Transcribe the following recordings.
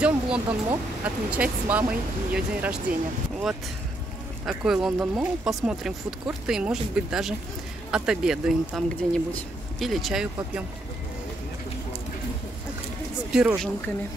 Идем в Лондон Мол отмечать с мамой ее день рождения. Вот такой Лондон Мол. Посмотрим фудкорты и, может быть, даже отобедаем там где-нибудь. Или чаю попьем с пироженками.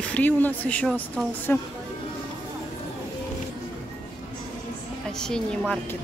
Бифри у нас еще остался. Осенний маркет.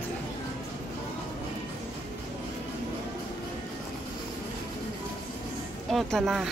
Вот она,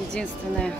единственная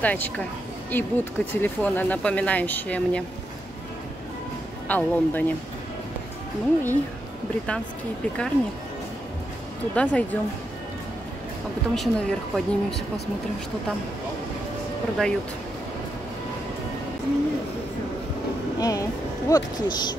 тачка и будка телефона, напоминающая мне о Лондоне. Ну и британские пекарни. Туда зайдем. А потом еще наверх поднимемся, посмотрим, что там продают. М Вот киш.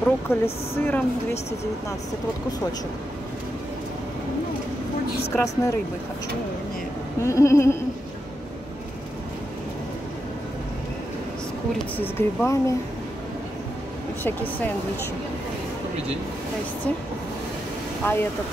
Брокколи с сыром 219. Это вот кусочек. С красной рыбой хочу. С курицей, с грибами. И всякие сэндвичи. Добрый день. Здрасте. А этот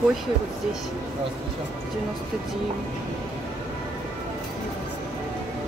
кофе вот здесь Здравствуйте. 99.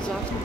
Завтрак.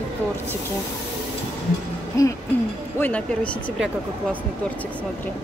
И тортики. Ой, на 1 сентября какой классный тортик, смотри.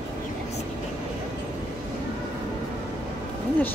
Видишь?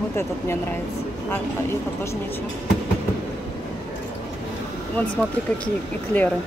Вот этот мне нравится. А, а этот тоже ничего. Вон смотри, какие эклеры.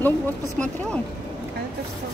Ну вот посмотрела. А это что?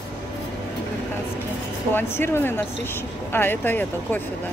Британский. Сбалансированный, насыщенный. А, это это, кофе, да.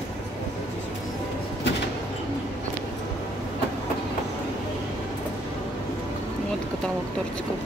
Вот каталог тортиков.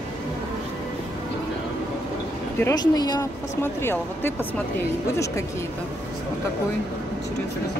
Пирожные я посмотрела. Вот ты посмотри, будешь какие-то? Вот такой интересный.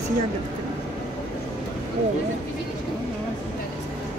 С ягодкой.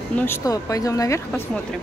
Ну что, пойдем наверх посмотрим?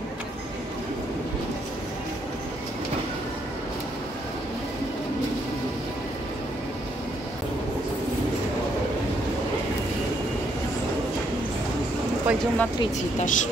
Пойдем на третий этаж.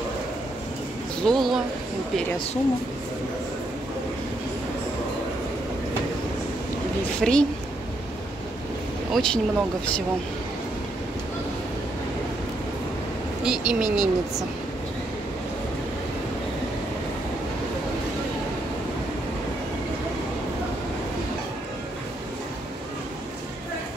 Золо, Империя Сума. Бифри. Очень много всего. И именинница.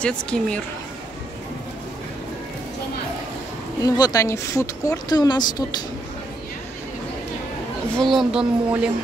Детский мир. Ну вот они, фудкорты у нас тут в Лондон Моле.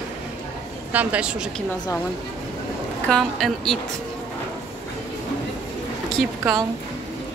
Там дальше уже кинозалы. Come and eat. Keep calm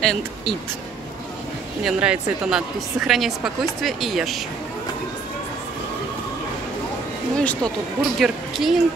and eat. Мне нравится эта надпись. Сохраняй спокойствие и ешь. Ну и что тут? Бургер Кинг.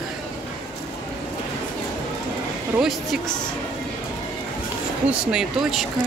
Ростикс. Вкусная точка.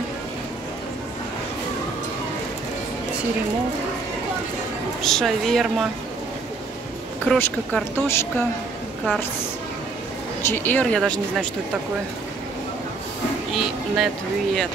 Теремок. Шаверма. Крошка картошка. Карс. GR. Я даже не знаю, что это такое. И Net Viet.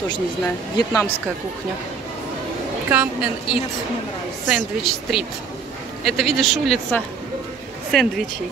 Тоже не знаю. Вьетнамская кухня. Come and eat. Сэндвич стрит. Это, видишь, улица сэндвичей.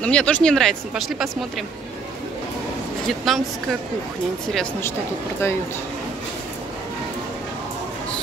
Но мне тоже не нравится. Ну, пошли посмотрим. Вьетнамская кухня. Интересно, что тут продают.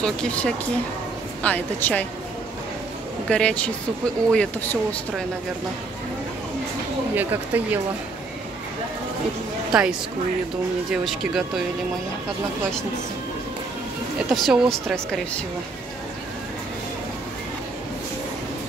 Соки всякие. А, это чай. Горячие супы. Ой, это все острое, наверное. Я как-то ела. Тайскую еду мне девочки готовили, мои одноклассницы. Это все острое, скорее всего.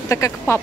Это как пап.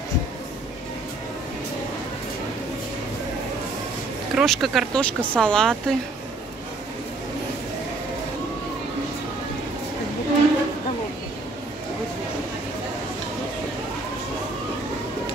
Крошка, картошка, салаты.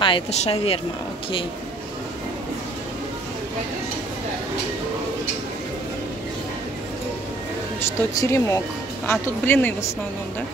А, это шаверма, окей. Что, теремок. А, тут блины в основном, да?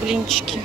Блинчики.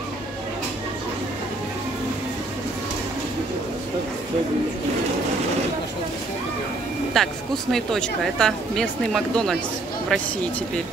Так, вкусная точка. Это местный Макдональдс в России теперь.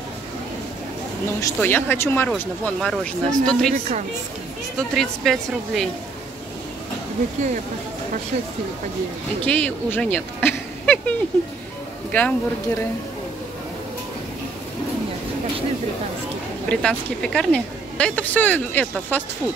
Ну что, я хочу мороженое. Вон мороженое. 130, 135 рублей. В Икее по, по 6 или по 9. Икеи уже нет. Гамбургеры. Нет, пошли в британский. Британские пекарни? Да это все это, фастфуд.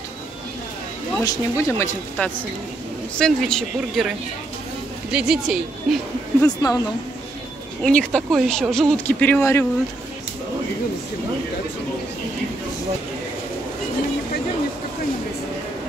Мы же не будем этим питаться. Сэндвичи, бургеры. Для детей в основном. У них такое еще, желудки переваривают. Магазин.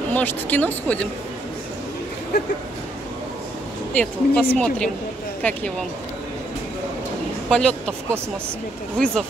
Может, в кино сходим? Это, Мне посмотрим, хватает. как его. Полет-то в космос. Вызов.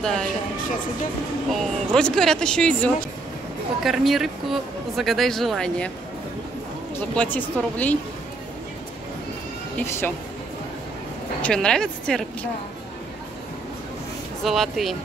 Да. Сейчас идет. О, Вроде говорят, еще идет. Покорми рыбку, загадай желание. Заплати 100 рублей. И все. Что, нравятся тебе рыбки? Да. Золотые.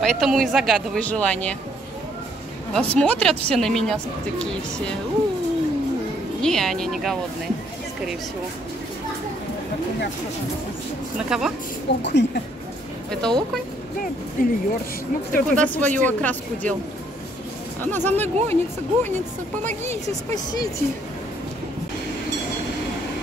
Поэтому и загадывай желание. А смотрят все на меня такие все. «У-у-у». Не, они не голодные, скорее всего. На кого? Окуня. Это окунь? Да, или ёрш. Ну, Ты куда запустил. свою окраску дел? Она за мной гонится, гонится. Помогите, спасите.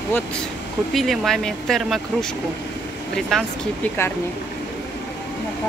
Вот купили маме термокружку. Британские пекарни.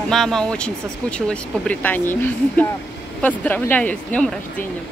Мама очень соскучилась по Британии. Да. Поздравляю с днем рождения.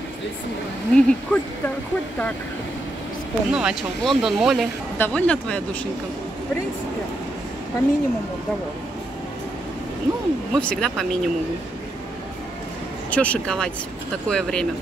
Хоть так, хоть так. Вспомнил. Ну а что, в Лондон моле. Довольна твоя душенька? В принципе, по минимуму довольна. Ну, мы всегда по минимуму. Че шиковать в такое время?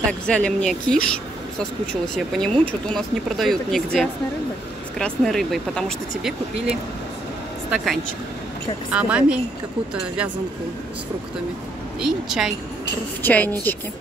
Так, взяли мне киш. Соскучилась я по нему. Что-то у нас не продают Всё-таки с нигде. красной рыбой? С красной рыбой, потому что тебе купили стаканчик. А маме какую-то вязанку с фруктами. И чай в чайничке.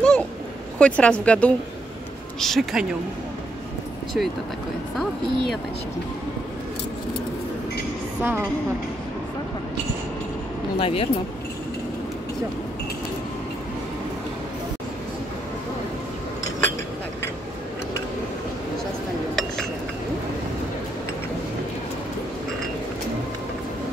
Ну, хоть раз в году шиканем. Что это такое? Салфеточки. Сахар. Сахар. Ну, наверное. Все. Так. Сейчас нальем еще.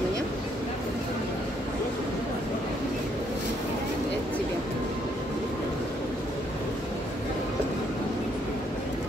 Мне? Это тебе.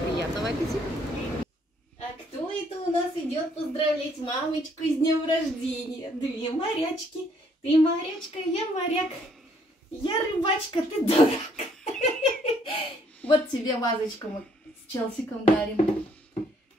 Приятного аппетита. А кто это у нас идет поздравлять мамочку с днем рождения? Две морячки. Ты морячка, я моряк. Я рыбачка, ты дурак. Вот тебе вазочку мы с Челсиком дарим.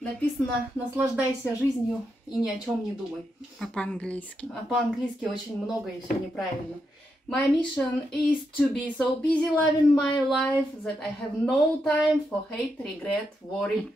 Написано «Наслаждайся жизнью и ни о чем не думай». А по-английски? А по-английски очень много и все неправильно. My mission is to be so busy loving my life that I have no time for hate, regret, worry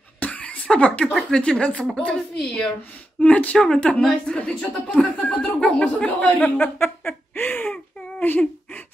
Собака так на тебя смотрит. fear. На чем это? Настя, ты что-то как-то по-другому заговорила.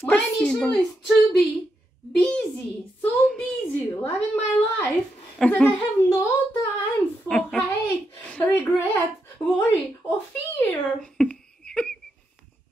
My mission is to be busy, so busy, loving my life, that I have no time for hate, regret, worry or fear.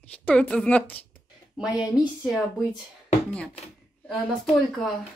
Что это значит? Моя миссия быть Нет. э, настолько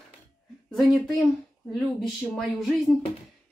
занятым, любящим мою жизнь,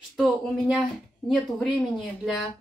что у меня нету времени для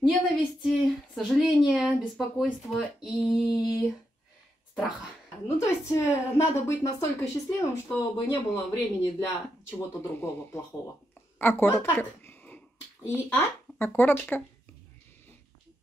ненависти, сожаления, беспокойства и страха. Ну, то есть э, надо быть настолько счастливым, чтобы не было времени для чего-то другого плохого. А Вот коротко? так. И а? А коротко?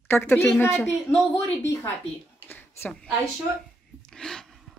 Как-то ты Be вначале... happy, no worry, be happy. Все. А еще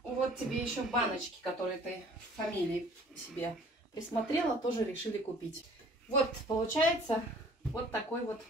вот тебе еще баночки, которые ты в фамилии себе присмотрела, тоже решили купить. Вот получается вот такой вот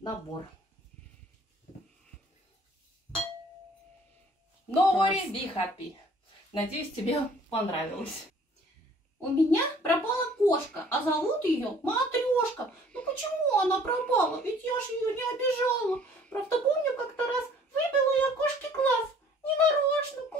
набор. No worry, be happy. Надеюсь, тебе понравилось. У меня пропала кошка, а зовут ее Матрешка. Ну почему она пропала? Ведь я ж ее не обижала. Правда, помню, как-то раз выбила я кошке глаз. Ненарочно.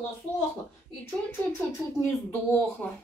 Сохла, сохла. И чуть-чуть-чуть не сдохла.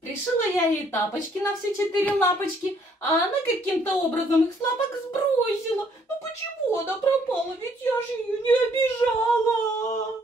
Пришила я ей тапочки на все четыре лапочки, а она каким-то образом их с лапок сбросила. Ну почему она пропала? Ведь я же ее не обижала.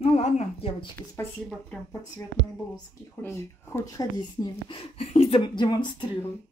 Ну ладно, девочки, спасибо. Прям по цветной блузке. Хоть, М. хоть ходи с ними и дем- демонстрируй.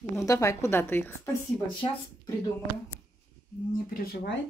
Ну давай, куда ты их? Спасибо, сейчас придумаю. Не переживай,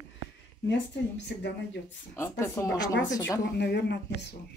место им всегда найдется. Это Спасибо. можно а вот сюда? вазочку, наверное, отнесу.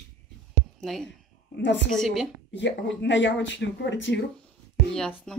На- На свою себе? я- на явочную квартиру. Ясно.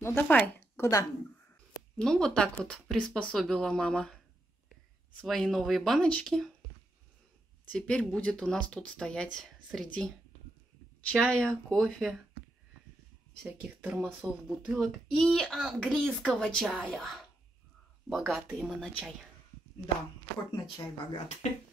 Ну давай, куда? Ну вот так вот приспособила мама свои новые баночки. Теперь будет у нас тут стоять среди чая, кофе, всяких термосов, бутылок и английского чая. Богатые мы на чай. Да, хоть на чай богатый.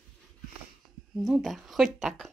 Ну да, хоть так.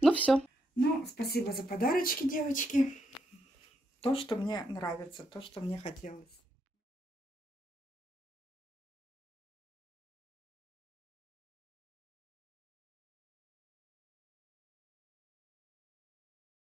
Ну все. Ну, спасибо за подарочки, девочки. То, что мне нравится, то, что мне хотелось.